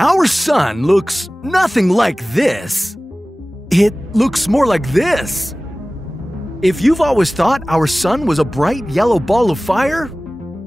Our sun looks nothing like this. It looks more like this. If you've always thought our sun was a bright yellow ball of fire,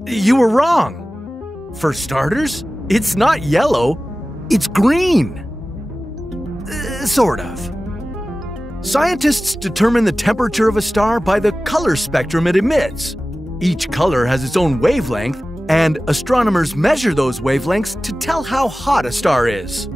you were wrong. For starters, it's not yellow, it's green. Uh, sort of. Scientists determine the temperature of a star by the color spectrum it emits. Each color has its own wavelength, and astronomers measure those wavelengths to tell how hot a star is.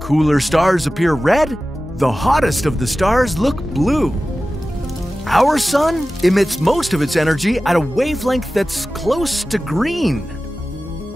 Cooler stars appear red, the hottest of the stars look blue. Our sun emits most of its energy at a wavelength that's close to green.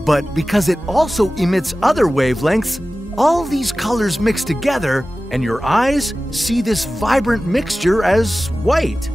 But because it also emits other wavelengths, all these colors mix together and your eyes see this vibrant mixture as white.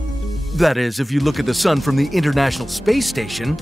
That is, if you look at the sun from the International Space Station.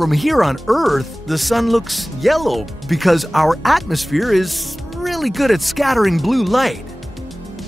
From here on Earth, the sun looks yellow because our atmosphere is really good at scattering blue light.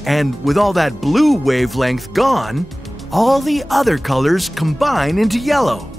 And with all that blue wavelength gone, all the other colors combine into yellow.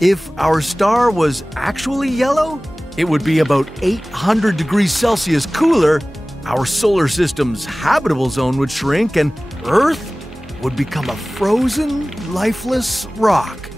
If our star was actually yellow, it would be about 800 degrees Celsius cooler our solar system's habitable zone would shrink and Earth would become a frozen, lifeless rock.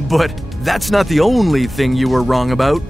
But that's not the only thing you were wrong about.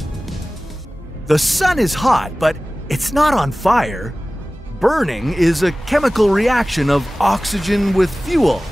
The sun is hot, but it's not on fire. Burning is a chemical reaction of oxygen with fuel.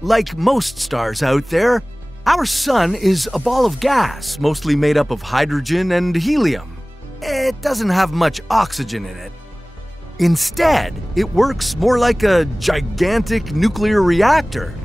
Like most stars out there, our sun is a ball of gas, mostly made up of hydrogen and helium it doesn't have much oxygen in it. Instead, it works more like a gigantic nuclear reactor,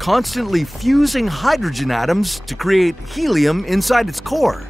constantly fusing hydrogen atoms to create helium inside its core.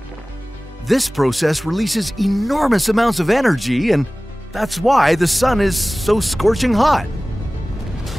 This process releases enormous amounts of energy, and that's why the sun is so scorching hot.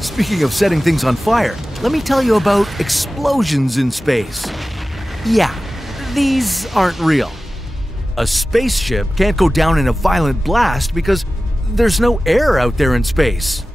Speaking of setting things on fire, let me tell you about explosions in space. Yeah, these aren't real. A spaceship can't go down in a violent blast because there's no air out there in space.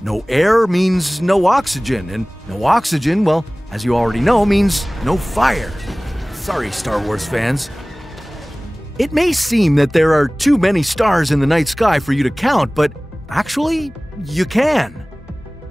No air means no oxygen, and no oxygen, well, as you already know, means no fire. Sorry, Star Wars fans. It may seem that there are too many stars in the night sky for you to count, but actually, you can.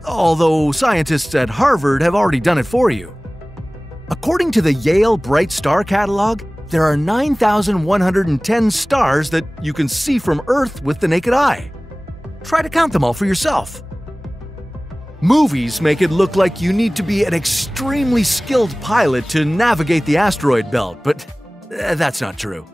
Although scientists at Harvard have already done it for you. According to the Yale Bright Star Catalog, there are 9,110 stars that you can see from Earth with the naked eye. Try to count them all for yourself. Movies make it look like you need to be an extremely skilled pilot to navigate the asteroid belt, but uh, that's not true.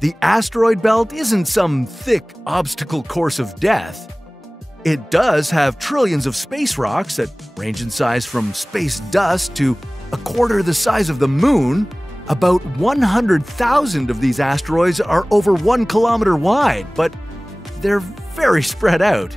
The asteroid belt isn't some thick obstacle course of death. It does have trillions of space rocks that range in size from space dust to a quarter the size of the moon about 100,000 of these asteroids are over one kilometer wide, but they're very spread out.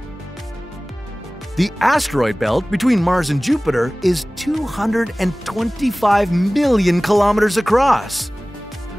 The asteroid belt between Mars and Jupiter is 225 million kilometers across.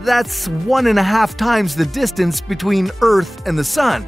That's one and a half times the distance between Earth and the Sun.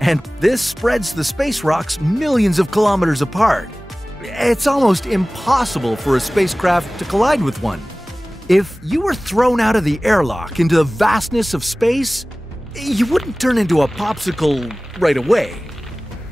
And this spreads the space rocks millions of kilometers apart. It's almost impossible for a spacecraft to collide with one. If you were thrown out of the airlock into the vastness of space, you wouldn't turn into a popsicle right away.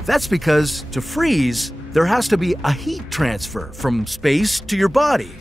That's because to freeze, there has to be a heat transfer from space to your body.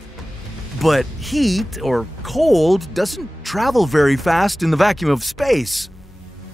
But heat, or cold, doesn't travel very fast in the vacuum of space.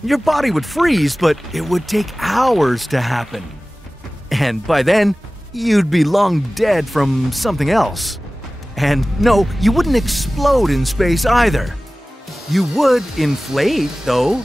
Your body would freeze, but it would take hours to happen. And by then, you'd be long dead from something else. And no, you wouldn't explode in space either. You would inflate, though.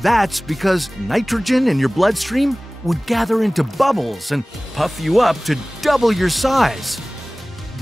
That's because nitrogen in your bloodstream would gather into bubbles and puff you up to double your size.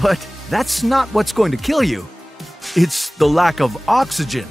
But that's not what's going to kill you. It's the lack of oxygen.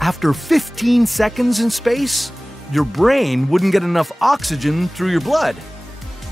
After 15 seconds in space, your brain wouldn't get enough oxygen through your blood,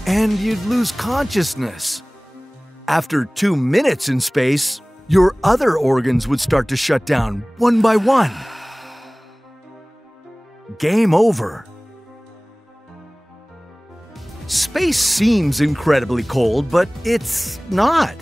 and you'd lose consciousness. After two minutes in space, your other organs would start to shut down one by one. Game over. Space seems incredibly cold, but it's not.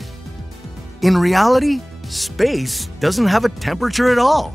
In reality, space doesn't have a temperature at all.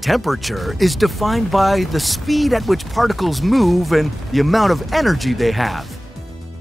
Temperature is defined by the speed at which particles move and the amount of energy they have.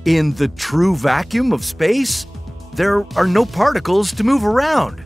In the true vacuum of space, there are no particles to move around.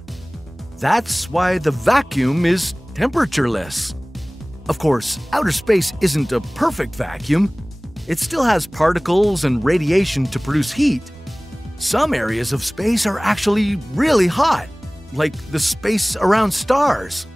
That's why the vacuum is temperatureless. Of course, outer space isn't a perfect vacuum. It still has particles and radiation to produce heat. Some areas of space are actually really hot, like the space around stars.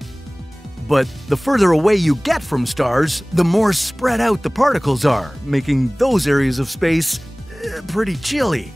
But the further away you get from stars, the more spread out the particles are, making those areas of space uh, pretty chilly.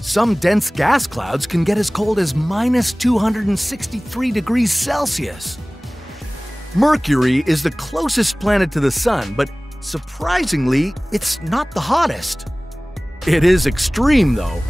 Some dense gas clouds can get as cold as minus 263 degrees Celsius. Mercury is the closest planet to the Sun, but surprisingly, it's not the hottest. It is extreme, though.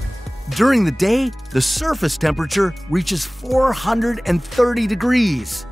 During the day, the surface temperature reaches 430 degrees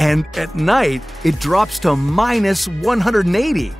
and at night it drops to minus 180.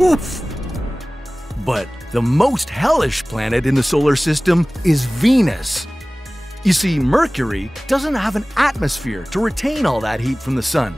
Oof! But the most hellish planet in the solar system is Venus. You see, Mercury doesn't have an atmosphere to retain all that heat from the sun.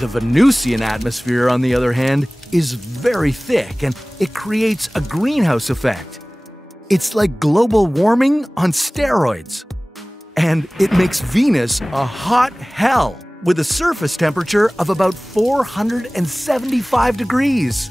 The Venusian atmosphere, on the other hand, is very thick and it creates a greenhouse effect. It's like global warming on steroids. And it makes Venus a hot hell with a surface temperature of about 475 degrees.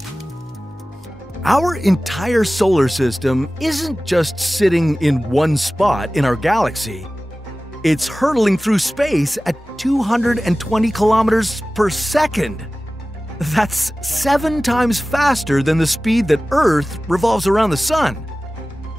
Our entire solar system isn't just sitting in one spot in our galaxy. It's hurtling through space at 220 kilometers per second. That's seven times faster than the speed that Earth revolves around the Sun.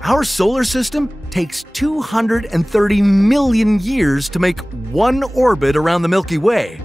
Our solar system takes 230 million years to make one orbit around the Milky Way.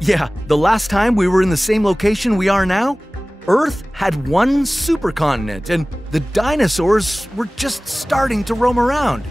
Yeah, the last time we were in the same location we are now, Earth had one supercontinent and the dinosaurs were just starting to roam around.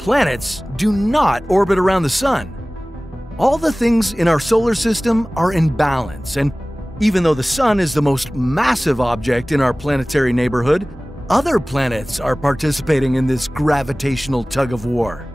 Planets do not orbit around the Sun. All the things in our solar system are in balance, and even though the Sun is the most massive object in our planetary neighborhood, other planets are participating in this gravitational tug of war.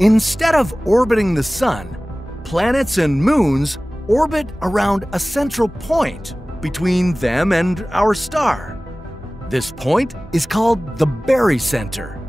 Instead of orbiting the Sun, planets and moons orbit around a central point between them and our star. This point is called the barycenter.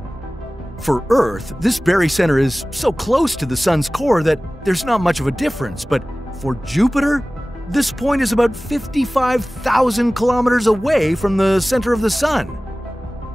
For Earth, this barycenter is so close to the Sun's core that there's not much of a difference, but for Jupiter, this point is about 55,000 kilometers away from the center of the Sun.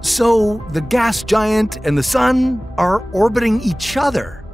So the gas giant and the Sun are orbiting each other.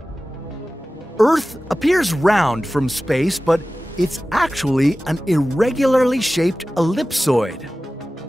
Earth appears round from space, but it's actually an irregularly shaped ellipsoid.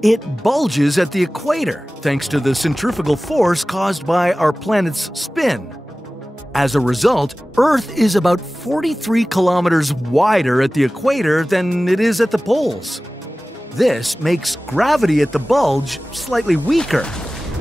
It bulges at the equator thanks to the centrifugal force caused by our planet's spin. As a result, Earth is about 43 kilometers wider at the equator than it is at the poles. This makes gravity at the bulge slightly weaker,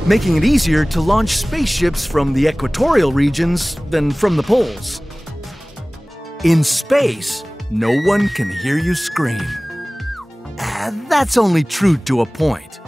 making it easier to launch spaceships from the equatorial regions than from the poles. In space, no one can hear you scream. That's only true to a point.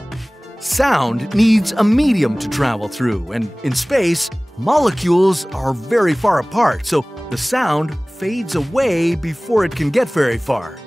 Sound needs a medium to travel through, and in space, molecules are very far apart, so the sound fades away before it can get very far.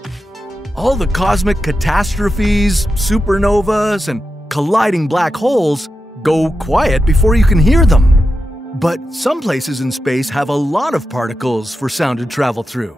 All the cosmic catastrophes, supernovas, and colliding black holes go quiet before you can hear them. But some places in space have a lot of particles for sound to travel through.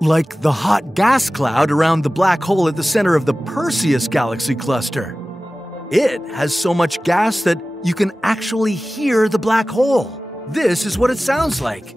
Like the hot gas cloud around the black hole at the center of the Perseus galaxy cluster. It has so much gas that you can actually hear the black hole. This is what it sounds like.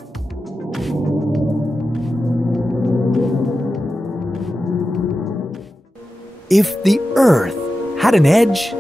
If the Earth had an edge,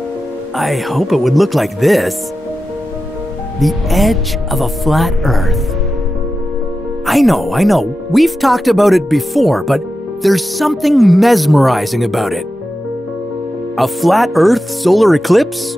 I hope it would look like this. The edge of a flat Earth. I know, I know, we've talked about it before, but there's something mesmerizing about it. A flat Earth solar eclipse?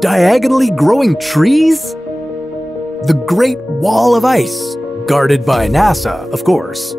Diagonally growing trees? The Great Wall of Ice, guarded by NASA, of course.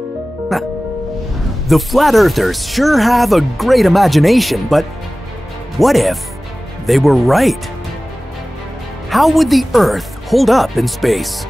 the Flat Earthers sure have a great imagination, but what if they were right? How would the Earth hold up in space?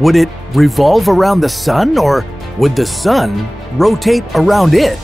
Would it revolve around the Sun, or would the sun rotate around it?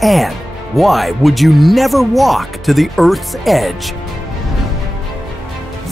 And why would you never walk to the Earth's edge?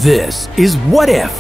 This is What If,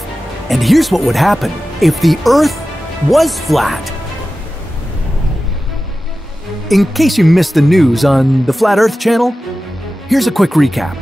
and here's what would happen if the Earth was flat. In case you missed the news on the Flat Earth channel, here's a quick recap.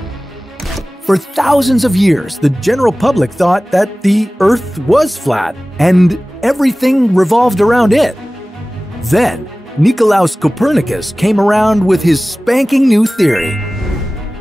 For thousands of years, the general public thought that the Earth was flat and everything revolved around it. Then, Nicolaus Copernicus came around with his spanking new theory.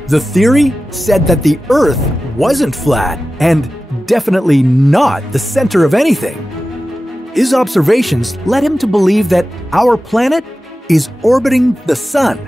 The theory said that the Earth wasn't flat and definitely not the center of anything. His observations led him to believe that our planet is orbiting the Sun.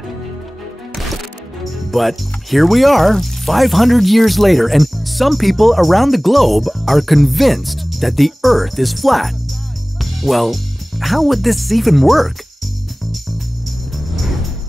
But here we are, 500 years later, and some people around the globe are convinced that the Earth is flat. Well, how would this even work?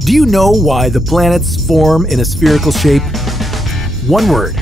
Do you know why the planets form in a spherical shape? One word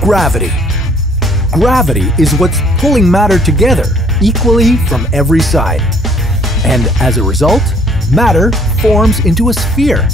gravity. Gravity is what's pulling matter together equally from every side. And as a result, matter forms into a sphere.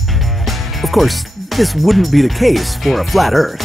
Of course, this wouldn't be the case for a flat Earth.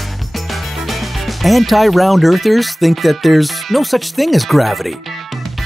Anti round earthers think that there's no such thing as gravity.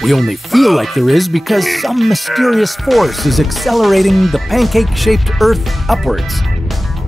We only feel like there is because some mysterious force is accelerating the pancake shaped Earth upwards.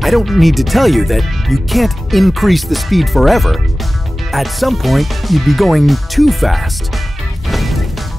I don't need to tell you that you can't increase the speed forever. At some point, you'd be going too fast.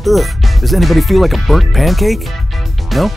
Ugh, does anybody feel like a burnt pancake? No?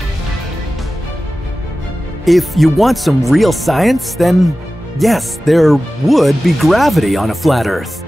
If you want some real science, then yes, there would be gravity on a flat Earth.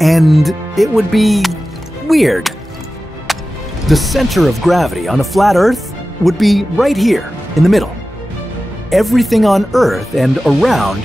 And it would be weird. The center of gravity on a flat Earth would be right here, in the middle. Everything on Earth and around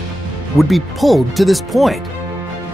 would be pulled to this point.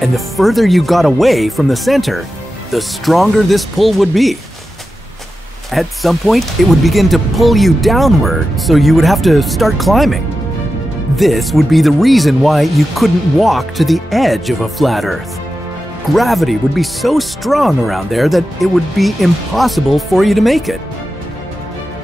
And the further you got away from the center, the stronger this pull would be. At some point, it would begin to pull you downward, so you would have to start climbing. This would be the reason why you couldn't walk to the edge of a flat Earth. Gravity would be so strong around there that it would be impossible for you to make it.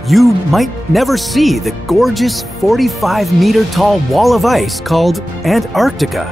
You might never see the gorgeous 45 meter tall wall of ice called Antarctica,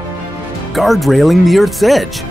guardrailing the Earth's edge.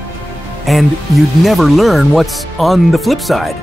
And you'd never learn what's on the flip side.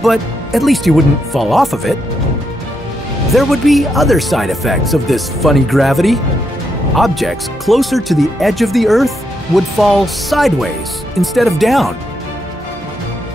But at least you wouldn't fall off of it. There would be other side effects of this funny gravity. Objects closer to the edge of the Earth would fall sideways instead of down.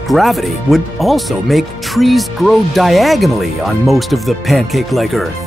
Gravity would also make trees grow diagonally on most of the pancake like Earth,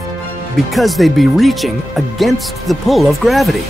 because they'd be reaching against the pull of gravity.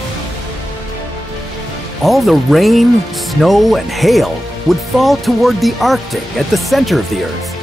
All the rain, snow, and hail would fall toward the Arctic at the center of the Earth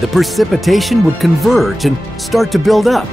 the precipitation would converge and start to build up.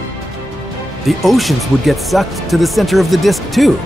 The oceans would get sucked to the center of the disk too,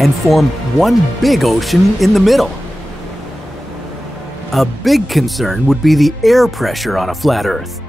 and form one big ocean in the middle. A big concern would be the air pressure on a flat Earth.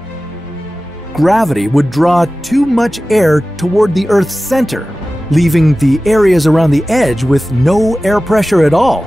Gravity would draw too much air toward the Earth's center, leaving the areas around the edge with no air pressure at all.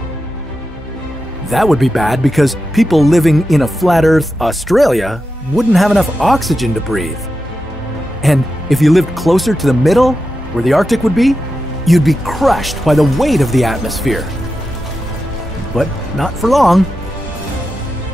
That would be bad because people living in a flat Earth Australia wouldn't have enough oxygen to breathe. And if you lived closer to the middle, where the Arctic would be, you'd be crushed by the weight of the atmosphere. But not for long.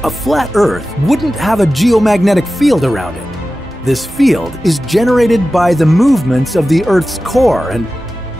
A flat Earth wouldn't have a geomagnetic field around it. This field is generated by the movements of the Earth's core, and,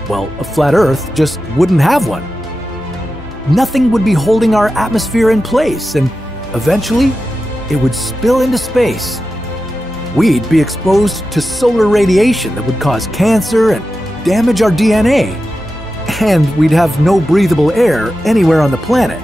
well, a flat Earth just wouldn't have one nothing would be holding our atmosphere in place, and eventually, it would spill into space. We'd be exposed to solar radiation that would cause cancer and damage our DNA. And we'd have no breathable air anywhere on the planet.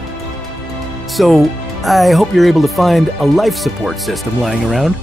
So, I hope you're able to find a life support system lying around.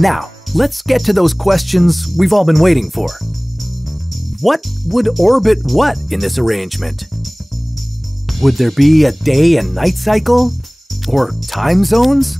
Now, let's get to those questions we've all been waiting for. What would orbit what in this arrangement? Would there be a day and night cycle? Or time zones?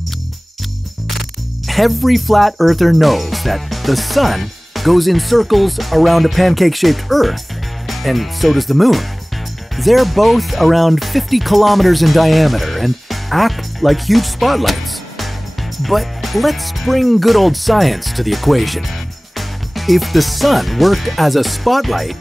Every flat earther knows that the sun goes in circles around a pancake shaped Earth, and so does the moon. They're both around 50 kilometers in diameter and act like huge spotlights. But let's bring good old science to the equation. If the sun worked as a spotlight,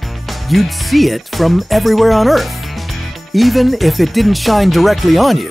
you'd see it from everywhere on Earth, even if it didn't shine directly on you.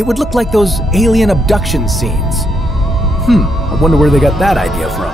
It would look like those alien abduction scenes. Hmm, I wonder where they got that idea from.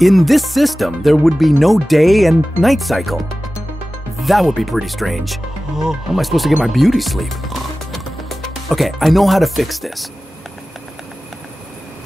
In this system, there would be no day and night cycle. That would be pretty strange. How am I supposed to get my beauty sleep? Okay, I know how to fix this.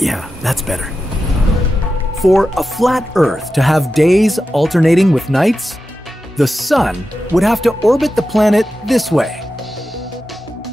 Yeah, that's better. For a flat Earth to have days alternating with nights, the Sun would have to orbit the planet this way.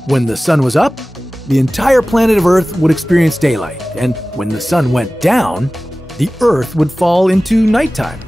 When the Sun was up, the entire planet of Earth would experience daylight, and when the Sun went down, the Earth would fall into nighttime.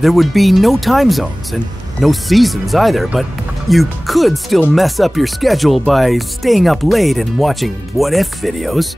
There would be no time zones and no seasons either, but you could still mess up your schedule by staying up late and watching what if videos.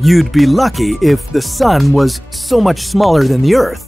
You'd be lucky if the sun was so much smaller than the Earth.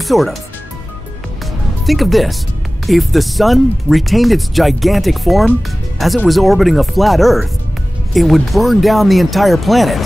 Sort of. Think of this if the sun retained its gigantic form as it was orbiting a flat Earth, it would burn down the entire planet.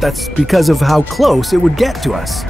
That's because of how close it would get to us.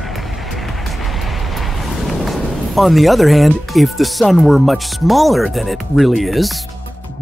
On the other hand, if the sun were much smaller than it really is,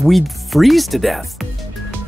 we'd freeze to death.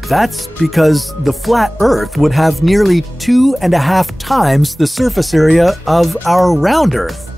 That's because the flat Earth would have nearly two and a half times the surface area of our round Earth.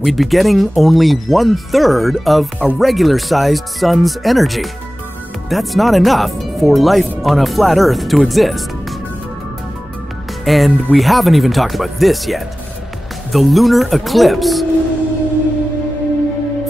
We'd be getting only one third of a regular sized sun's energy. That's not enough for life on a flat Earth to exist. And we haven't even talked about this yet the lunar eclipse.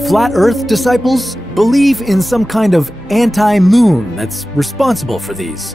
Flat Earth disciples believe in some kind of anti moon that's responsible for these.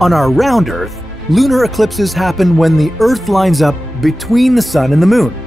On our round Earth, lunar eclipses happen when the Earth lines up between the Sun and the Moon.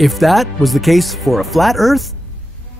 If that was the case for a flat Earth,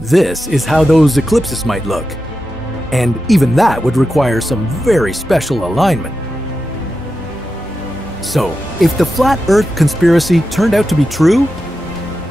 this is how those eclipses might look. And even that would require some very special alignment. So, if the flat Earth conspiracy turned out to be true,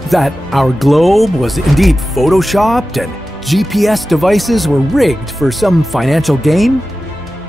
that our globe was indeed photoshopped and GPS devices were rigged for some financial gain?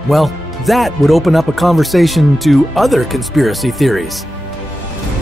Well, that would open up a conversation to other conspiracy theories.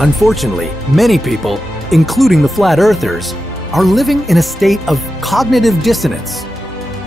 Unfortunately, many people, including the flat earthers, are living in a state of cognitive dissonance.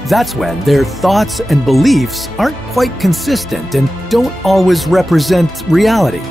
That's when their thoughts and beliefs aren't quite consistent and don't always represent reality.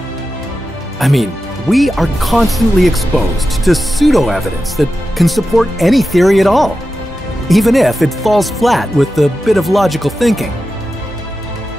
I mean, we are constantly exposed to pseudo evidence that can support any theory at all, even if it falls flat with a bit of logical thinking.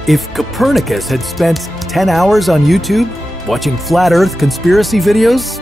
If Copernicus had spent 10 hours on YouTube watching flat earth conspiracy videos,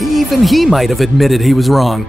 even he might have admitted he was wrong.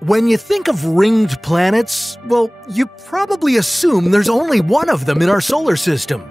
When you think of ringed planets, well, you probably assume there's only one of them in our solar system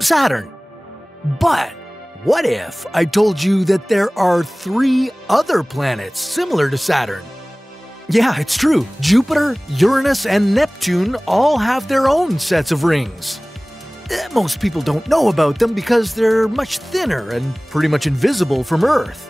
Saturn. But what if I told you that there are three other planets similar to Saturn? Yeah, it's true. Jupiter, Uranus, and Neptune all have their own sets of rings. Eh, most people don't know about them because they're much thinner and pretty much invisible from Earth.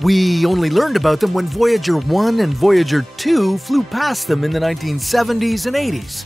We only learned about them when Voyager 1 and Voyager 2 flew past them in the 1970s and 80s.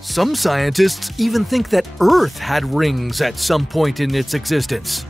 Some scientists even think that Earth had rings at some point in its existence.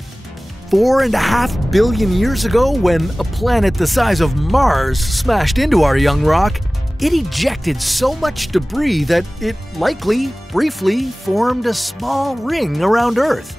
Four and a half billion years ago, when a planet the size of Mars smashed into our young rock, it ejected so much debris that it likely, briefly, formed a small ring around Earth.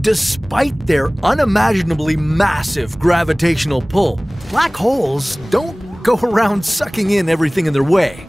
Despite their unimaginably massive gravitational pull, black holes don't go around sucking in everything in their way.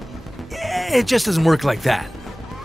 It just doesn't work like that.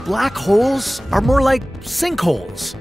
Black holes are more like sinkholes.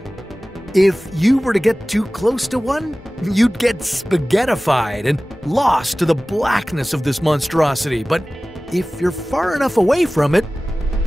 If you were to get too close to one, you'd get spaghettified and lost to the blackness of this monstrosity. But if you're far enough away from it,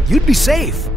you'd be safe.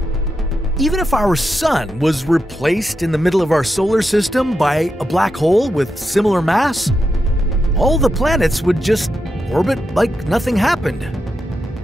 Even if our sun was replaced in the middle of our solar system by a black hole with similar mass, all the planets would just orbit like nothing happened.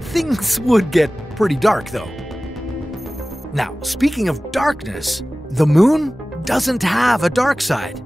Things would get pretty dark, though. Now, speaking of darkness, the moon doesn't have a dark side.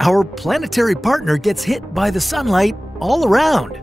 Our planetary partner gets hit by the sunlight all around.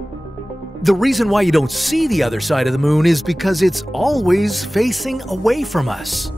The reason why you don't see the other side of the moon is because it's always facing away from us.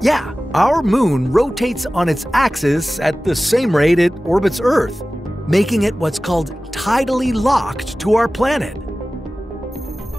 Yeah, our moon rotates on its axis at the same rate it orbits Earth, making it what's called tidally locked to our planet.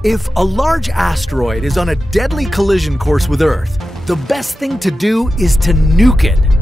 If a large asteroid is on a deadly collision course with Earth, the best thing to do is to nuke it.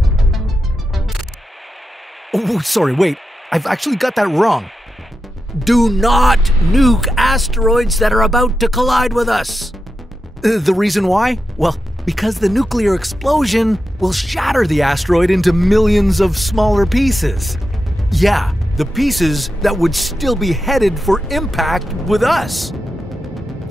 Oh, sorry, wait, I've actually got that wrong. Do not nuke asteroids that are about to collide with us. Uh, the reason why? Well, because the nuclear explosion will shatter the asteroid into millions of smaller pieces. Yeah, the pieces that would still be headed for impact with us.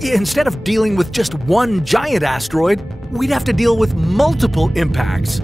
Instead of dealing with just one giant asteroid, we'd have to deal with multiple impacts.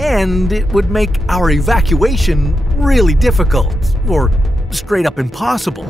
And it would make our evacuation really difficult, or straight up impossible.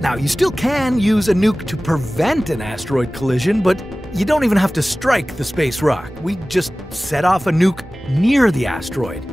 Now, you still can use a nuke to prevent an asteroid collision, but you don't even have to strike the space rock. We just set off a nuke near the asteroid.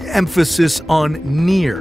Emphasis on near.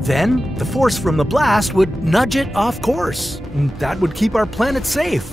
Then, the force from the blast would nudge it off course. And that would keep our planet safe.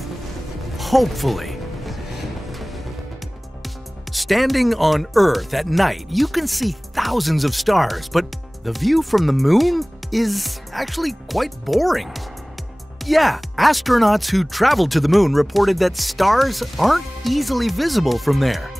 Hopefully. Standing on Earth at night, you can see thousands of stars, but the view from the moon is actually quite boring. Yeah, astronauts who traveled to the moon reported that stars aren't easily visible from there.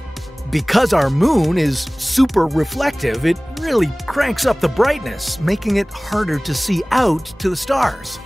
Because our moon is super reflective, it really cranks up the brightness, making it harder to see out to the stars.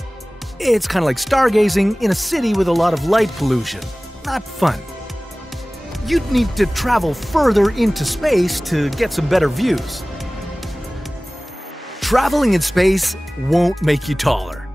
It's kind of like stargazing in a city with a lot of light pollution. Not fun. You'd need to travel further into space to get some better views. Traveling in space won't make you taller.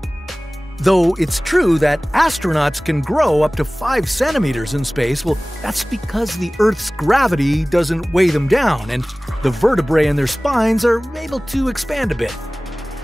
Though it's true that astronauts can grow up to 5 centimeters in space, well, that's because the Earth's gravity doesn't weigh them down, and the vertebrae in their spines are able to expand a bit.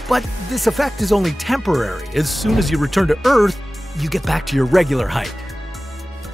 But this effect is only temporary. As soon as you return to Earth, you get back to your regular height.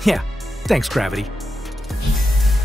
Yeah, thanks, gravity.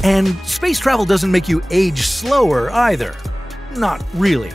And space travel doesn't make you age slower either. Not really.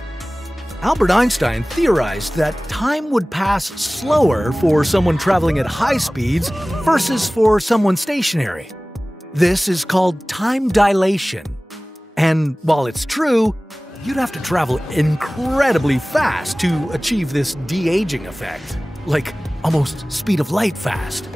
Albert Einstein theorized that time would pass slower for someone traveling at high speeds versus for someone stationary. This is called time dilation. And while it's true, you'd have to travel incredibly fast to achieve this de aging effect, like almost speed of light fast.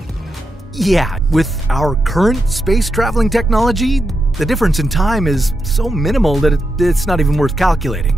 Yeah, with our current space traveling technology, the difference in time is so minimal that it's not even worth calculating.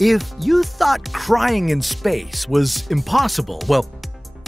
If you thought crying in space was impossible, well,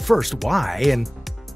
first, why? And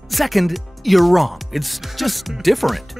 second, you're wrong. It's just different.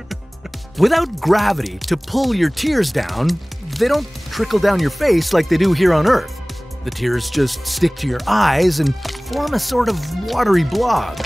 Without gravity to pull your tears down, they don't trickle down your face like they do here on Earth. The tears just stick to your eyes and form a sort of watery blob.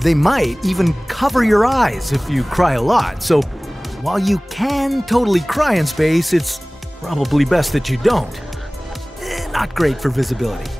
They might even cover your eyes if you cry a lot, so while you can totally cry in space, it's probably best that you don't eh, not great for visibility.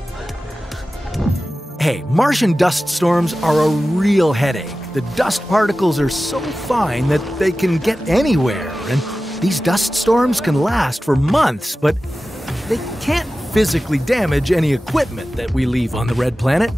Hey, Martian dust storms are a real headache. The dust particles are so fine that they can get anywhere, and these dust storms can last for months, but they can't physically damage any equipment that we leave on the red planet.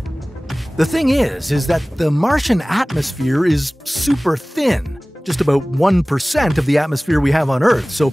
The thing is, is that the Martian atmosphere is super thin, just about 1% of the atmosphere we have on Earth, so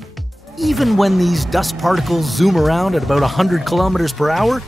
even when these dust particles zoom around at about 100 kilometers per hour,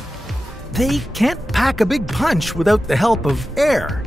they can't pack a big punch without the help of air.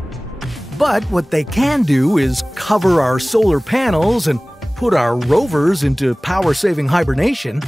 But what they can do is cover our solar panels and put our rovers into power saving hibernation.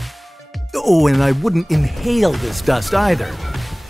Oh, and I wouldn't inhale this dust either.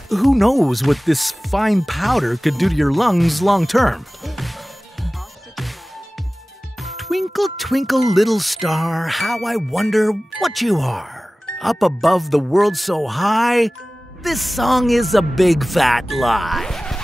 Who knows what this fine powder could do to your lungs long term? Twinkle, twinkle, little star, how I wonder what you are. Up above the world so high, this song is a big fat lie.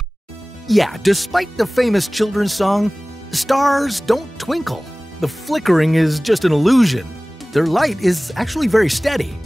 Yeah, despite the famous children's song, stars don't twinkle. The flickering is just an illusion. Their light is actually very steady.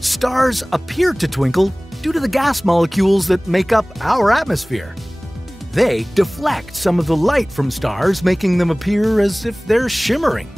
Stars appear to twinkle due to the gas molecules that make up our atmosphere. They deflect some of the light from stars, making them appear as if they're shimmering.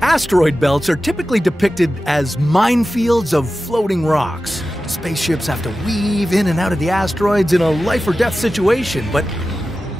Asteroid belts are typically depicted as minefields of floating rocks, spaceships have to weave in and out of the asteroids in a life or death situation, but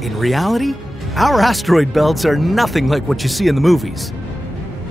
in reality, our asteroid belts are nothing like what you see in the movies.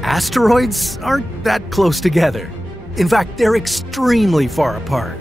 Asteroids aren't that close together. In fact, they're extremely far apart.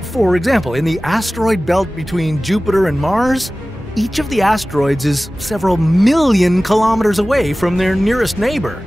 For example, in the asteroid belt between Jupiter and Mars, each of the asteroids is several million kilometers away from their nearest neighbor.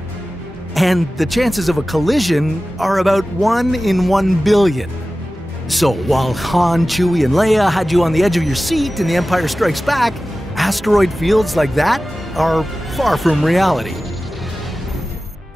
And the chances of a collision are about 1 in 1 billion. So while Han, Chewie, and Leia had you on the edge of your seat in The Empire Strikes Back, asteroid fields like that are far from reality.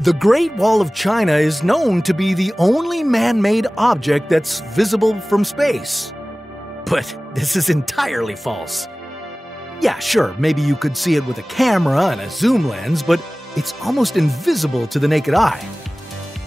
The Great Wall of China is known to be the only man made object that's visible from space. But this is entirely false. Yeah, sure, maybe you could see it with a camera and a zoom lens, but it's almost invisible to the naked eye.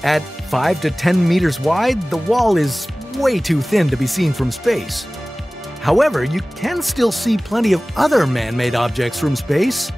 At 5 to 10 meters wide, the wall is way too thin to be seen from space. However, you can still see plenty of other man made objects from space.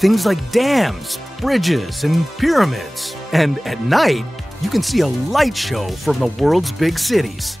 Things like dams, bridges, and pyramids. And at night, you can see a light show from the world's big cities.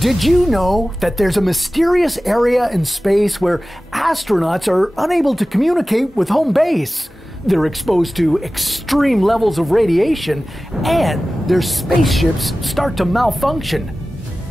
Did you know that there's a mysterious area in space where astronauts are unable to communicate with home base? They're exposed to extreme levels of radiation and their spaceships start to malfunction.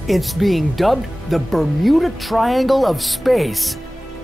It's being dubbed the Bermuda Triangle of Space.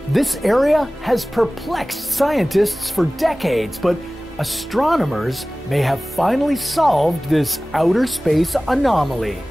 This area has perplexed scientists for decades, but astronomers may have finally solved this outer space anomaly.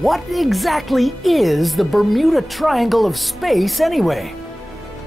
What exactly is the Bermuda Triangle of Space anyway?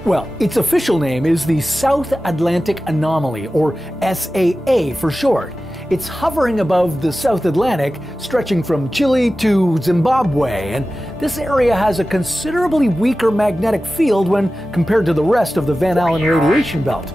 Well, its official name is the South Atlantic Anomaly, or SAA for short. It's hovering above the South Atlantic, stretching from Chile to Zimbabwe, and this area has a considerably weaker magnetic field when compared to the rest of the Van Allen radiation belt.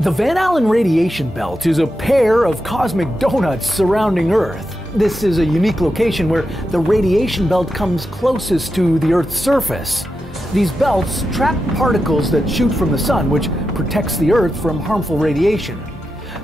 The Van Allen radiation belt is a pair of cosmic donuts surrounding Earth. This is a unique location where the radiation belt comes closest to the Earth's surface. These belts trap particles that shoot from the sun, which protects the Earth from harmful radiation.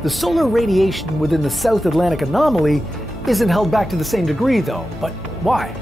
The solar radiation within the South Atlantic anomaly isn't held back to the same degree, though. But why?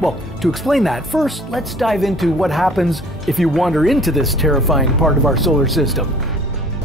Well, to explain that, first let's dive into what happens if you wander into this terrifying part of our solar system.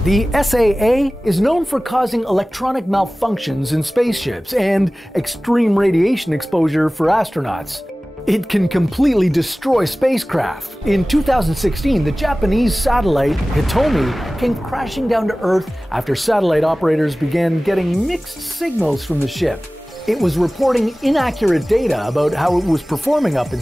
The SAA is known for causing electronic malfunctions in spaceships and extreme radiation exposure for astronauts. It can completely destroy spacecraft. In 2016, the Japanese satellite Hitomi came crashing down to Earth after satellite operators began getting mixed signals from the ship. It was reporting inaccurate data about how it was performing up in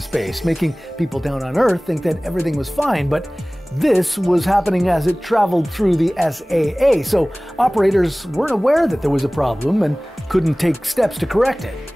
space, making people down on Earth think that everything was fine, but this was happening as it traveled through the SAA, so operators weren't aware that there was a problem and couldn't take steps to correct it.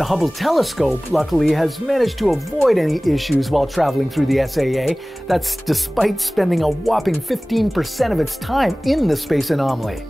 The Hubble telescope, luckily, has managed to avoid any issues while traveling through the SAA. That's despite spending a whopping 15% of its time in the space anomaly.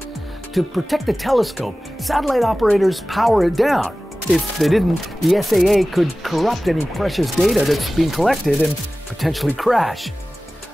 To protect the telescope, satellite operators power it down. If they didn't, the SAA could corrupt any precious data that's being collected and potentially crash.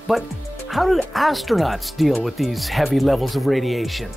But how do astronauts deal with these heavy levels of radiation?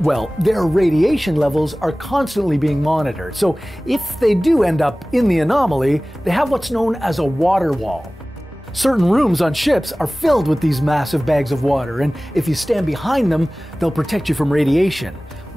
Well, their radiation levels are constantly being monitored, so if they do end up in the anomaly, they have what's known as a water wall. Certain rooms on ships are filled with these massive bags of water, and if you stand behind them, they'll protect you from radiation.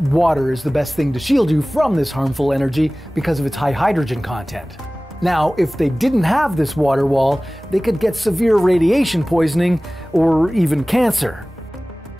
Water is the best thing to shield you from this harmful energy because of its high hydrogen content. Now, if they didn't have this water wall, they could get severe radiation poisoning or even cancer.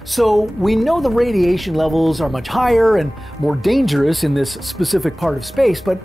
So we know the radiation levels are much higher and more dangerous in this specific part of space, but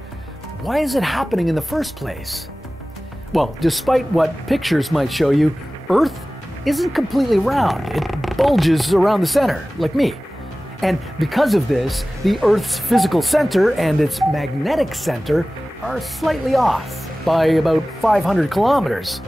why is it happening in the first place? Well, despite what pictures might show you, Earth isn't completely round. It bulges around the center, like me. And because of this, the Earth's physical center and its magnetic center are slightly off by about 500 kilometers.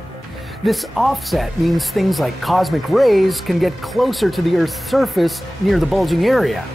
This offset means things like cosmic rays can get closer to the Earth's surface near the bulging area.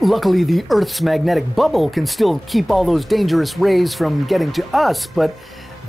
Luckily, the Earth's magnetic bubble can still keep all those dangerous rays from getting to us, but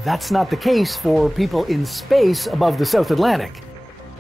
that's not the case for people in space above the South Atlantic.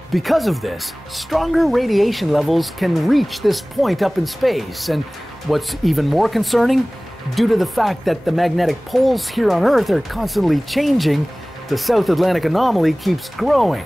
Because of this, stronger radiation levels can reach this point up in space, and what's even more concerning, Due to the fact that the magnetic poles here on Earth are constantly changing, the South Atlantic anomaly keeps growing.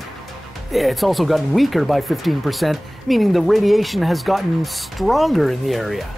It's also gotten weaker by 15%, meaning the radiation has gotten stronger in the area.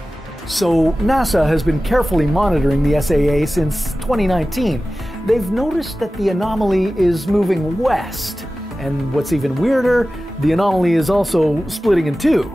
So, NASA has been carefully monitoring the SAA since 2019. They've noticed that the anomaly is moving west. And what's even weirder, the anomaly is also splitting in two.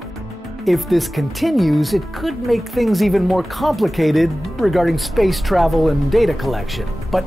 If this continues, it could make things even more complicated regarding space travel and data collection. But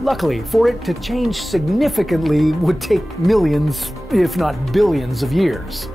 luckily, for it to change significantly would take millions, if not billions, of years.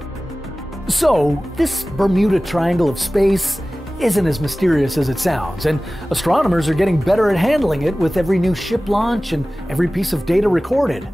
So, this Bermuda Triangle of space isn't as mysterious as it sounds, and astronomers are getting better at handling it with every new ship launch and every piece of data recorded.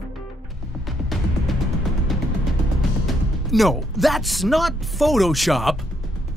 No, that's not Photoshop.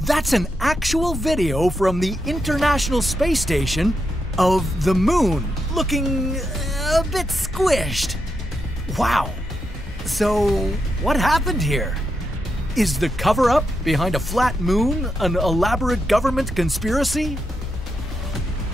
That's an actual video from the International Space Station of the moon looking uh, a bit squished. Wow. So, what happened here? Is the cover up behind a flat moon an elaborate government conspiracy?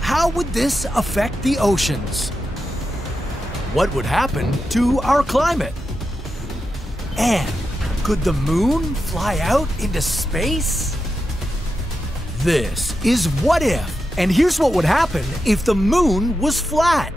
How would this affect the oceans? What would happen to our climate? And could the moon fly out into space? This is What If, and here's what would happen if the moon was flat.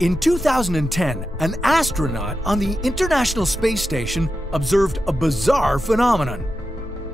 In 2010, an astronaut on the International Space Station observed a bizarre phenomenon.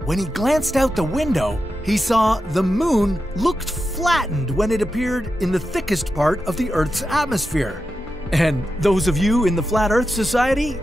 When he glanced out the window, he saw the moon looked flattened when it appeared in the thickest part of the Earth's atmosphere. And those of you in the Flat Earth Society,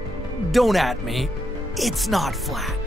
don't at me, it's not flat.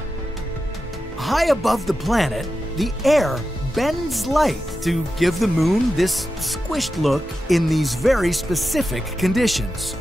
High above the planet, the air bends light to give the moon this squished look in these very specific conditions.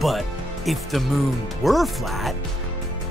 But if the moon were flat,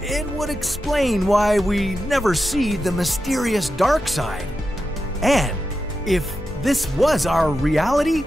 it would explain why we never see the mysterious dark side. And if this was our reality,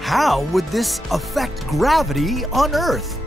how would this affect gravity on Earth?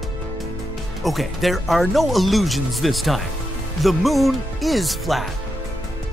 Okay, there are no illusions this time. The moon is flat,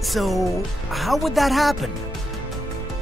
so, how would that happen?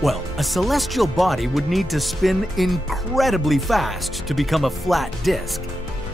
Well, a celestial body would need to spin incredibly fast to become a flat disk.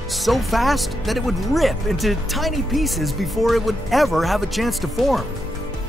So fast that it would rip into tiny pieces before it would ever have a chance to form.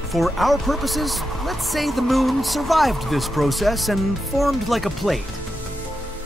For our purposes, let's say the moon survived this process and formed like a plate.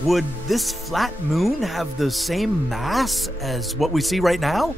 Would this flat moon have the same mass as what we see right now?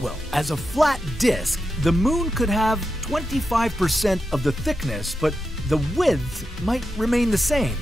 Well, as a flat disk, the moon could have 25% of the thickness, but the width might remain the same.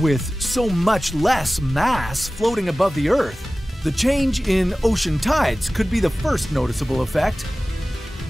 With so much less mass floating above the Earth, the change in ocean tides could be the first noticeable effect.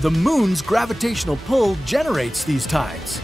The moon's gravitational pull generates these tides.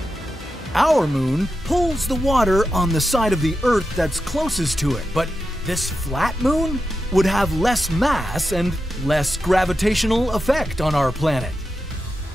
Our moon pulls the water on the side of the Earth that's closest to it, but this flat moon would have less mass and less gravitational effect on our planet.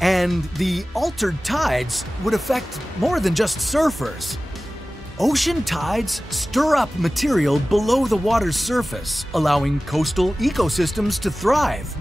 And the altered tides would affect more than just surfers. Ocean tides stir up material below the water's surface, allowing coastal ecosystems to thrive.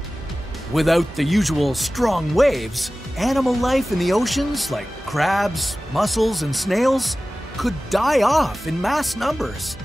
Without the usual strong waves, animal life in the oceans, like crabs, mussels, and snails, could die off in mass numbers.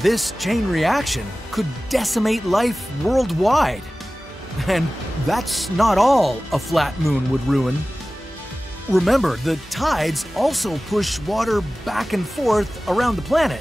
This chain reaction could decimate life worldwide. And that's not all a flat moon would ruin. Remember, the tides also push water back and forth around the planet.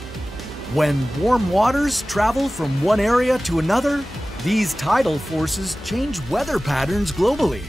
When warm waters travel from one area to another, these tidal forces change weather patterns globally.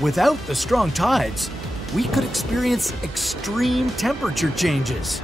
Without the strong tides, we could experience extreme temperature changes.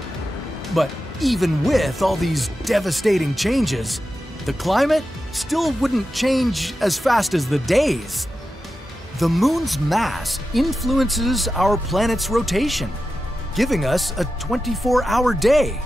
But even with all these devastating changes, the climate still wouldn't change as fast as the days. The moon's mass influences our planet's rotation, giving us a 24 hour day.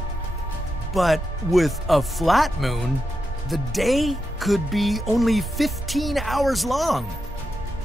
But with a flat moon, the day could be only 15 hours long.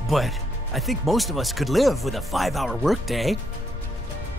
But I think most of us could live with a 5 hour workday.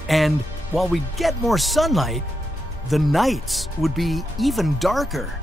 And while we'd get more sunlight, the nights would be even darker.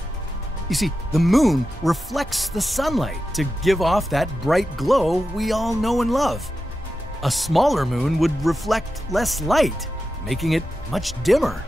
You see, the moon reflects the sunlight to give off that bright glow we all know and love. A smaller moon would reflect less light, making it much dimmer.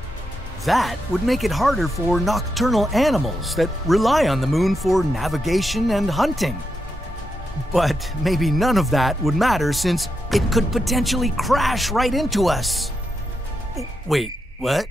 That would make it harder for nocturnal animals that rely on the moon for navigation and hunting. But maybe none of that would matter since it could potentially crash right into us. Wait, what?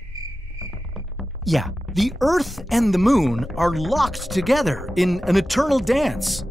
Yeah, the Earth and the Moon are locked together in an eternal dance.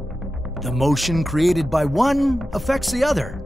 The motion created by one affects the other.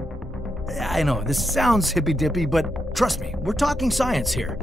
I know, this sounds hippy dippy, but trust me, we're talking science here.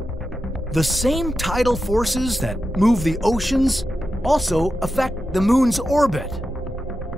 The same tidal forces that move the oceans also affect the moon's orbit.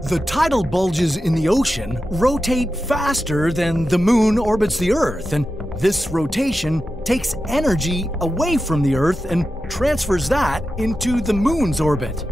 The tidal bulges in the ocean rotate faster than the moon orbits the Earth, and this rotation takes energy away from the Earth and transfers that into the moon's orbit.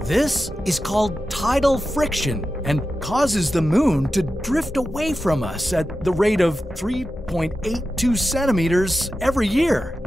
This is called tidal friction and causes the moon to drift away from us at the rate of 3.82 centimeters every year.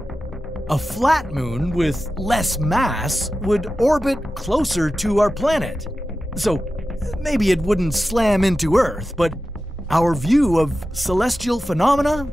A flat moon with less mass would orbit closer to our planet. So maybe it wouldn't slam into Earth, but our view of celestial phenomena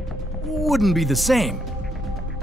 wouldn't be the same.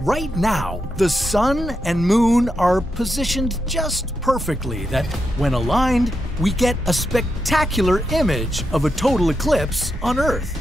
Right now, the sun and moon are positioned just perfectly that when aligned, we get a spectacular image of a total eclipse on Earth.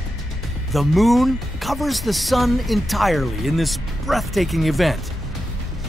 The moon covers the sun entirely in this breathtaking event,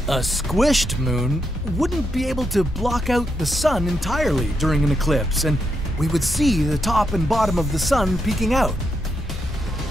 a squished moon wouldn't be able to block out the sun entirely during an eclipse, and we would see the top and bottom of the sun peeking out.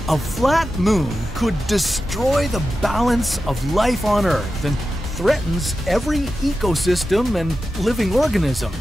A flat moon could destroy the balance of life on Earth and threatens every ecosystem and living organism,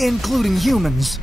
including humans.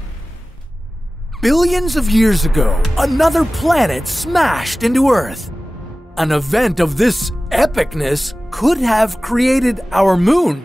Billions of years ago, another planet smashed into Earth. An event of this epicness could have created our moon.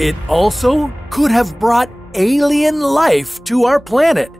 It also could have brought alien life to our planet.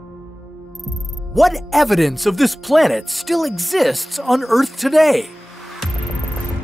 What evidence of this planet still exists on Earth today?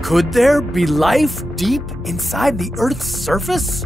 Could there be life deep inside the Earth's surface?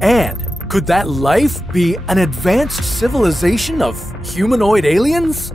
And could that life be an advanced civilization of humanoid aliens?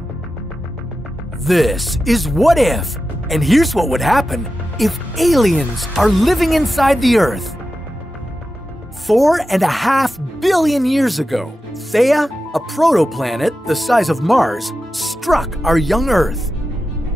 This is What If, and here's what would happen if aliens are living inside the Earth. Four and a half billion years ago, Theia, a protoplanet the size of Mars, struck our young Earth.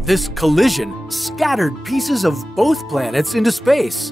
This collision scattered pieces of both planets into space.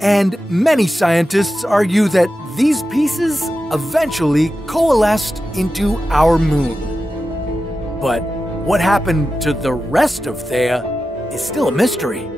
And many scientists argue that these pieces eventually coalesced into our moon. But what happened to the rest of Theia is still a mystery.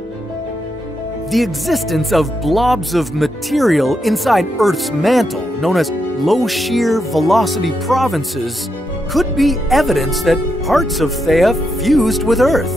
The existence of blobs of material inside Earth's mantle, known as low shear velocity provinces, could be evidence that parts of Theia fused with Earth.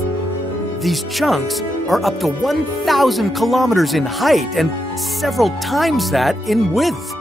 These chunks are up to 1,000 kilometers in height and several times that in width.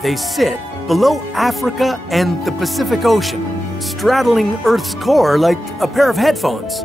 They sit below Africa and the Pacific Ocean, straddling Earth's core like a pair of headphones.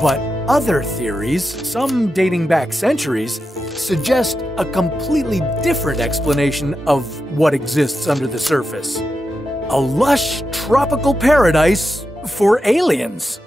But other theories, some dating back centuries, suggest a completely different explanation of what exists under the surface. A lush tropical paradise for aliens.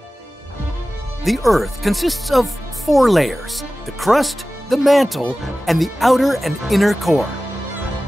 The Earth consists of four layers the crust, the mantle, and the outer and inner core.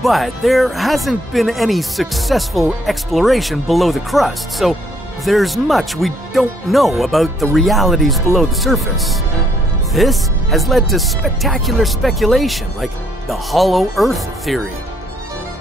But there hasn't been any successful exploration below the crust, so there's much we don't know about the realities below the surface. This has led to spectacular speculation like the hollow Earth theory.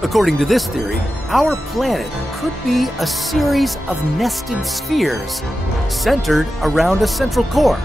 According to this theory, our planet could be a series of nested spheres centered around a central core.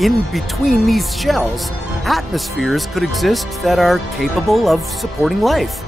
In between these shells, atmospheres could exist that are capable of supporting life.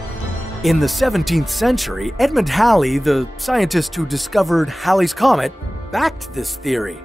In the 17th century, Edmund Halley, the scientist who discovered Halley's Comet, backed this theory.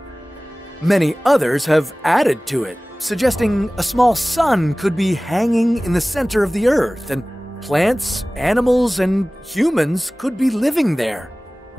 Many others have added to it, suggesting a small sun could be hanging in the center of the Earth, and plants, animals, and humans could be living there.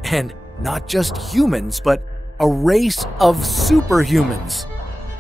And not just humans, but a race of superhumans.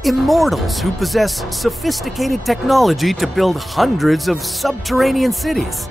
Immortals who possess sophisticated technology to build hundreds of subterranean cities.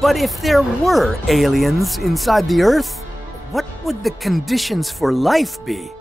But if there were aliens inside the Earth, what would the conditions for life be?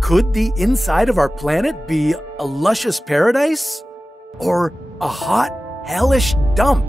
Could the inside of our planet be a luscious paradise? Or a hot, hellish dump?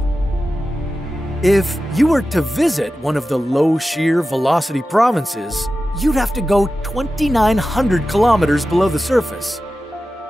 If you were to visit one of the low shear velocity provinces, you'd have to go 2,900 kilometers below the surface.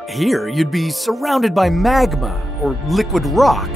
Here, you'd be surrounded by magma or liquid rock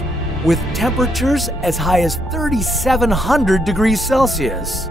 with temperatures as high as 3,700 degrees Celsius.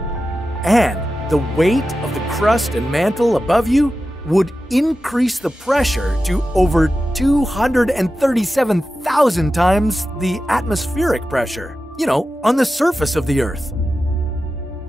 And the weight of the crust and mantle above you would increase the pressure to over 237,000 times the atmospheric pressure, you know, on the surface of the Earth.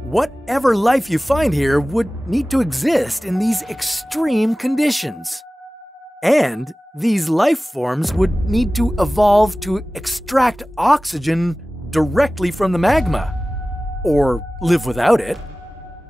Whatever life you find here would need to exist in these extreme conditions. And these life forms would need to evolve to extract oxygen directly from the magma, or live without it.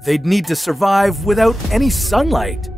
They'd need to survive without any sunlight.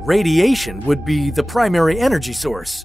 Radiation would be the primary energy source.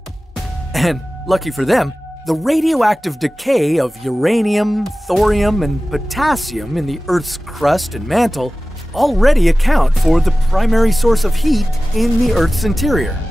And lucky for them, the radioactive decay of uranium, thorium, and potassium in the Earth's crust and mantle already account for the primary source of heat in the Earth's interior.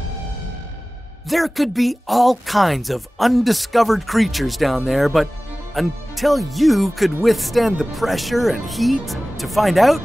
There could be all kinds of undiscovered creatures down there, but until you could withstand the pressure and heat to find out,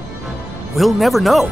we'll never know.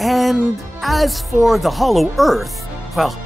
And as for the hollow earth, well,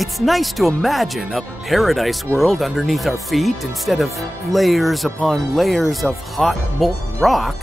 it's nice to imagine a paradise world underneath our feet instead of layers upon layers of hot molten rock.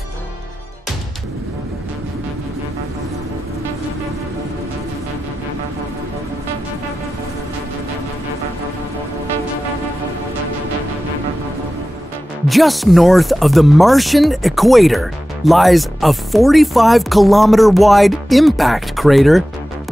Just north of the Martian equator lies a 45 kilometer wide impact crater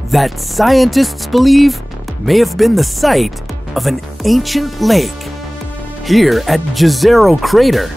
that scientists believe may have been the site of an ancient lake. Here at Jezero Crater,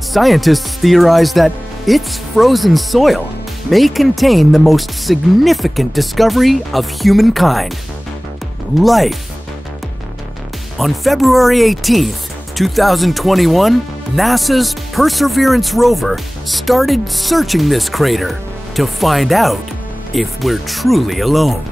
scientists theorize that its frozen soil may contain the most significant discovery of humankind life. On February 18th, 2021, NASA's Perseverance rover started searching this crater to find out if we're truly alone.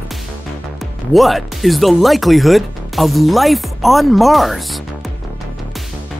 What is the likelihood of life on Mars?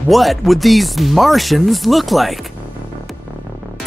What would these Martians look like?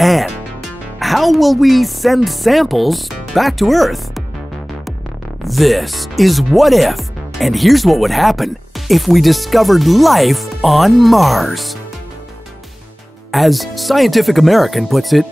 And how will we send samples back to Earth? This is What If, and here's what would happen if we discovered life on Mars. As Scientific American puts it,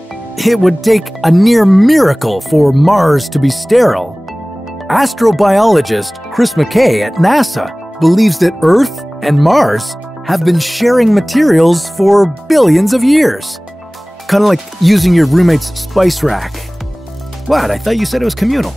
it would take a near miracle for Mars to be sterile. Astrobiologist Chris McKay at NASA believes that Earth and Mars have been sharing materials for billions of years. Kind of like using your roommate's spice rack. What? I thought you said it was communal.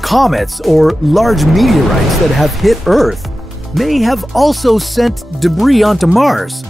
Comets or large meteorites that have hit Earth may have also sent debris onto Mars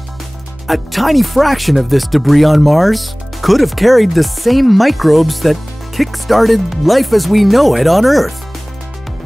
a tiny fraction of this debris on Mars could have carried the same microbes that kick-started life as we know it on Earth.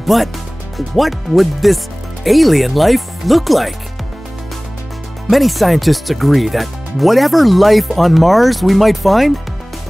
But what would this alien life look like? Many scientists agree that whatever life on Mars we might find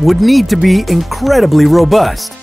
would need to be incredibly robust.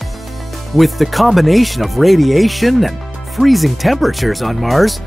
With the combination of radiation and freezing temperatures on Mars,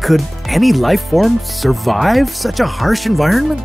could any life form survive such a harsh environment?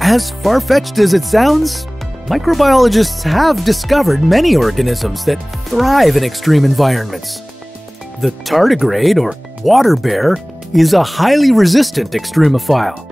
As far fetched as it sounds, microbiologists have discovered many organisms that thrive in extreme environments. The tardigrade, or water bear, is a highly resistant extremophile.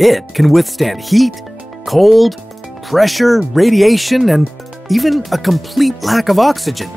It can withstand heat, cold, pressure, radiation, and even a complete lack of oxygen.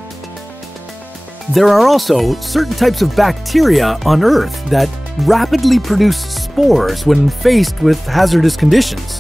There are also certain types of bacteria on Earth that rapidly produce spores when faced with hazardous conditions.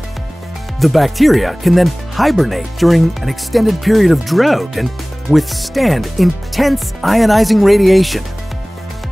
The bacteria can then hibernate during an extended period of drought and withstand intense ionizing radiation.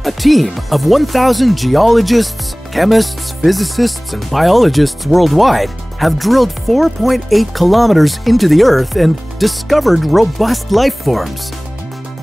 A team of 1,000 geologists, chemists, physicists, and biologists worldwide have drilled 4.8 kilometers into the Earth and discovered robust life forms.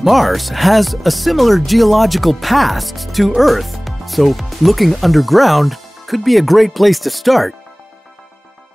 Mars has a similar geological past to Earth, so looking underground could be a great place to start.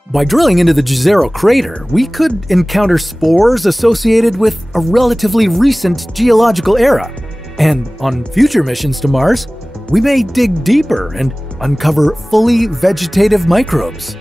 By drilling into the Jezero crater, we could encounter spores associated with a relatively recent geological era. And on future missions to Mars, we may dig deeper and uncover fully vegetative microbes.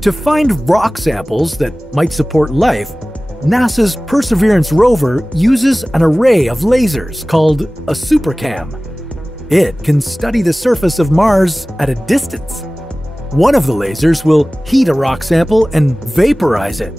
To find rock samples that might support life, NASA's Perseverance rover uses an array of lasers called a supercam. It can study the surface of Mars at a distance. One of the lasers will heat a rock sample and vaporize it.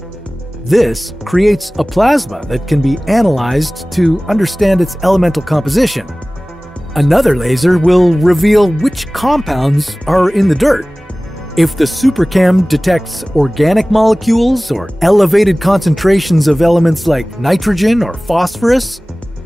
This creates a plasma that can be analyzed to understand its elemental composition. Another laser will reveal which compounds are in the dirt. If the supercam detects organic molecules or elevated concentrations of elements like nitrogen or phosphorus,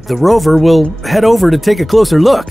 the rover will head over to take a closer look.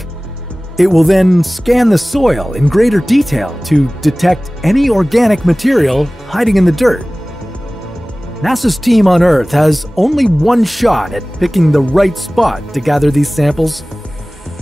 It will then scan the soil in greater detail to detect any organic material hiding in the dirt. NASA's team on Earth has only one shot at picking the right spot to gather these samples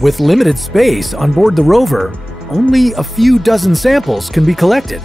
with limited space on board the rover, only a few dozen samples can be collected.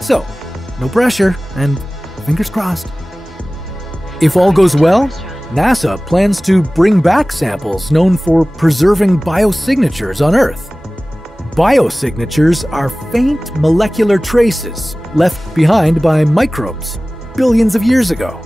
So, no pressure and fingers crossed. If all goes well, NASA plans to bring back samples known for preserving biosignatures on Earth. Biosignatures are faint molecular traces left behind by microbes billions of years ago.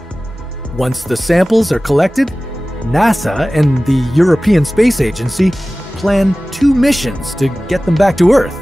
Once the samples are collected, NASA and the European Space Agency plan two missions to get them back to Earth.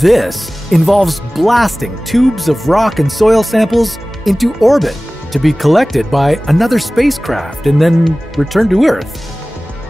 This involves blasting tubes of rock and soil samples into orbit to be collected by another spacecraft and then returned to Earth.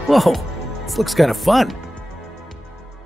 Whoa, this looks kind of fun.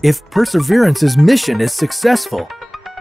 If Perseverance's mission is successful,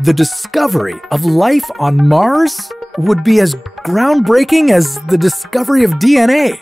the discovery of life on Mars would be as groundbreaking as the discovery of DNA.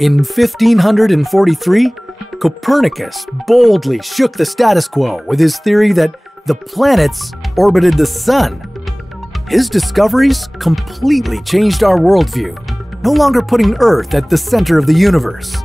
In 1543, Copernicus boldly shook the status quo with his theory that the planets orbited the Sun. His discoveries completely changed our worldview, no longer putting Earth at the center of the universe.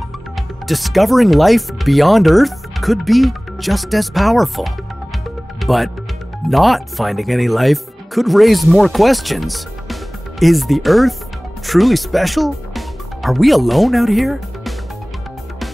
Discovering life beyond Earth could be just as powerful. But not finding any life could raise more questions. Is the Earth truly special? Are we alone out here?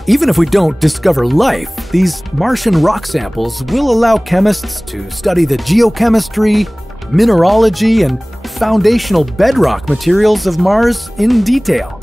Even if we don't discover life, these Martian rock samples will allow chemists to study the geochemistry, mineralogy, and foundational bedrock materials of Mars in detail.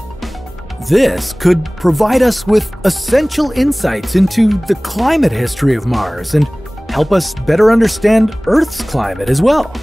This could provide us with essential insights into the climate history of Mars and help us better understand Earth's climate as well.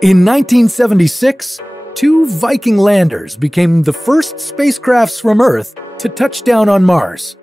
In 1976, two Viking landers became the first spacecrafts from Earth to touch down on Mars.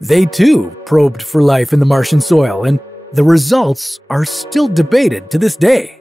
They too probed for life in the Martian soil, and the results are still debated to this day.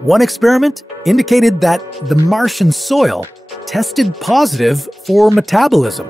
One experiment indicated that the Martian soil tested positive for metabolism.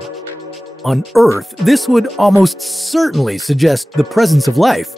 On Earth, this would almost certainly suggest the presence of life.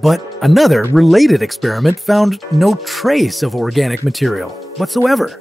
But another related experiment found no trace of organic material whatsoever.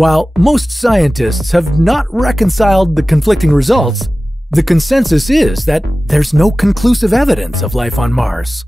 While most scientists have not reconciled the conflicting results, the consensus is that there's no conclusive evidence of life on Mars.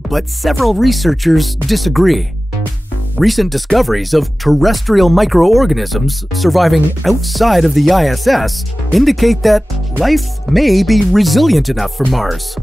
But several researchers disagree. Recent discoveries of terrestrial microorganisms surviving outside of the ISS indicate that life may be resilient enough for Mars.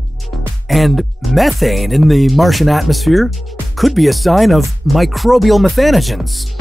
And methane in the Martian atmosphere could be a sign of microbial methanogens,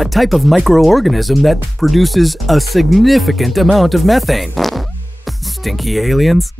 a type of microorganism that produces a significant amount of methane. Stinky aliens.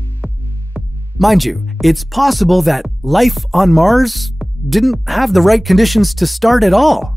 Mind you, it's possible that life on Mars didn't have the right conditions to start at all.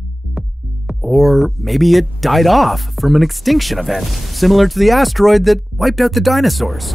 Or maybe it died off from an extinction event, similar to the asteroid that wiped out the dinosaurs.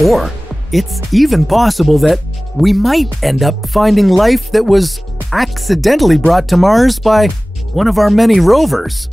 Or it's even possible that we might end up finding life that was accidentally brought to Mars by one of our many rovers.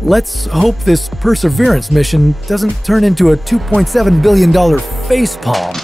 Let's hope this Perseverance mission doesn't turn into a $2.7 billion facepalm.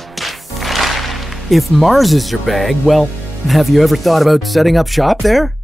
If Mars is your bag, well, have you ever thought about setting up shop there?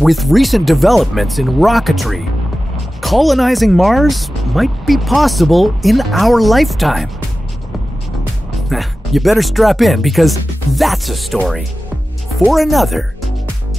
With recent developments in rocketry, colonizing Mars might be possible in our lifetime. you better strap in because that's a story for another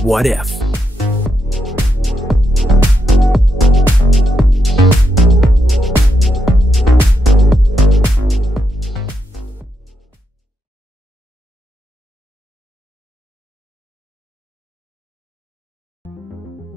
What If.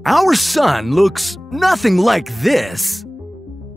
Our sun looks nothing like this.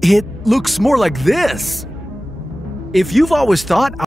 It looks more like this. If you've always thought